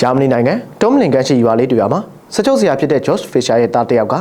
ဂျာမနီနိုင်ငံဒိုမနင်ကန်ရှိရွာလေးတူရွာမှာစချုပ်ဆရာဖြစ်တဲ့ George Fisher ရဲ့သားတစ်ယောက်က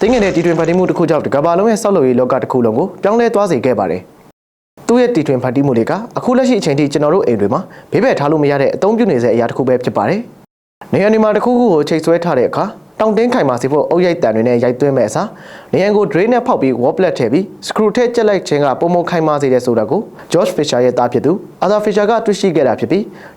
တင်းငယ်တဲ့တီထွင်ဖန်တီးမှုတစ်ခုကြောင့်တကမ္ဘာလုံးရဲ့ဆောက်လုပ်ရေးလောကတစ်ခုလုံးကိုပြောင်းလဲသွားစေခဲ့ပါတယ်။သူ့ရဲ့တီထွင်ဖန်တီးမှုတွေကအခုလက်ရှိအချိန်ထိကျွန်တော်တို့အိမ်တွေမှာဘေးဘက်ထားလို့မရတဲ့အသုံးပြုနေစေအရာတစ်ခုပဲဖြစ်ပါတယ်။နေရာဒီမှာတစ်ခုခုကိုချိတ်ဆွဲထားတဲ့အခါ တောင်တင်းခိုင်မာစေဖို့အုတ်ရိုက်တန်တွေနဲ့ရိုက်သွင်းမဲ့အစားနေရန်ကို drain နဲ့ဖောက်ပြီး wall plate ထည့်ပြီး screw ထည့်ကျက်လိုက်ခြင်းကပုံမခိုင်မာစေတဲ့ဆိုတာကို George Fisher ရဲ့သားဖြစ်သူ Arthur Fisher ကတွေ့ရှိခဲ့တာဖြစ်ပြီး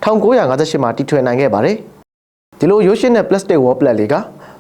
1958မှာတီထွင်နိုင်ခဲ့ပါတယ်။ဒီလိုရိုးရှင်းတဲ့ plastic wall plate လေးက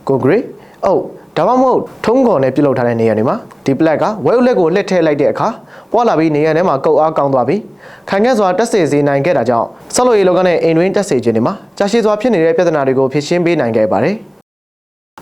concrete အုတ်ဒါမှမဟုတ်ထုံးကော်နဲ့ပြုလုပ်ထားတဲ့နေရာတွေမှာဒီ plate ကဝဲဥလက်ကိုလှည့်ထည့်လိုက်တဲ့အခါပွာလာပြီးနေရာထဲမှာကုတ်အားကောင်းသွားပြီးခိုင်ခဲ့စွာတက်စေစေနိုင်ခဲ့တာကြောင့်ဆောက်လုပ်ရေးလောကနဲ့အိမ်တွင်းတက်စေခြင်းတွေမှာကြာရှည်စွာဖြစ်နေတဲ့ပြဿနာတွေကိုဖြေရှင်းပေးနိုင်ခဲ့ပါတယ်။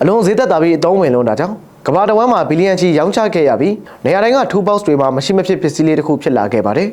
အလုံးဈေးသက်သာပြီးအသုံးဝင်လုံးတာကြောင့်ကမ္ဘာတစ်ဝန်းမှာဘီလီယံချီရောင်းချခဲ့ရပြီးနေရာတိုင်းက2 box တွေမှာမရှိမဖြစ်ပစ္စည်းလေးတစ်ခုဖြစ်လာခဲ့ပါတယ်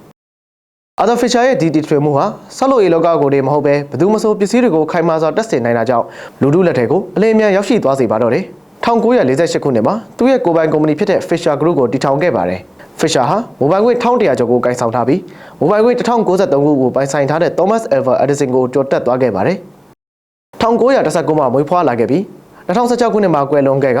။ Arthur Fisher ရဲ့ဒီတီထွင်မှုဟာဆောက်လုပ်ရေးလောကကိုတည်းမဟုတ်ပဲဘယ်သူမှမဆိုပစ္စည်းတွေကိုခိုင်မာစွာတက်ဆင်နိုင်တာကြောင့်လူထုလက်ထက်ကိုအလင်းအမြန်ရောက်ရှိသွားစေပါတော့တယ်။1948ခုနှစ်မှာသူ့ရဲ့ကိုယ်ပိုင်ကုမ္ပဏီဖြစ်တဲ့ Fisher Group ကိုတည်ထောင်ခဲ့ပါတယ်။ Fisher ဟာမိုဘိုင်းခွေ1100ကျော်ကိုကိုင်ဆောင်ထားပြီးမိုဘိုင်းခွေ1093ခုကိုပိုင်ဆိုင်ထားတဲ့ Thomas Alva Edison ကိုကြော်တက်သွားခဲ့ပါတယ်။1919မှာမွေးဖွားလာခဲ့ပြီး 2016ခုနှစ်မှာကွယ်လွန်ခဲ့က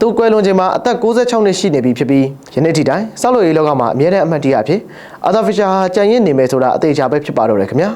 သူကွယ်လွန်ချိန်မှာအသက်66နှစ်ရှိနေပြီဖြစ်ပြီးယနေ့ထိတိုင်ဆောက်လုပ်ရေးလောကမှာအမြဲတမ်းအမှတ်တရအဖြစ်အာသာဖီရှာဟာကြံ့ရင့်နေမယ်ဆိုတာအသေးချာပဲဖြစ်ပါတော့တယ်ခင်ဗျာ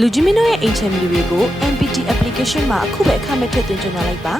လူကြီးမင်းတို့ရဲ့အိမ်ချမ်းမီတွေကို MPT application မှာအခုပဲအခမဲ့ထည့်သွင်းကြလာလိုက်ပါ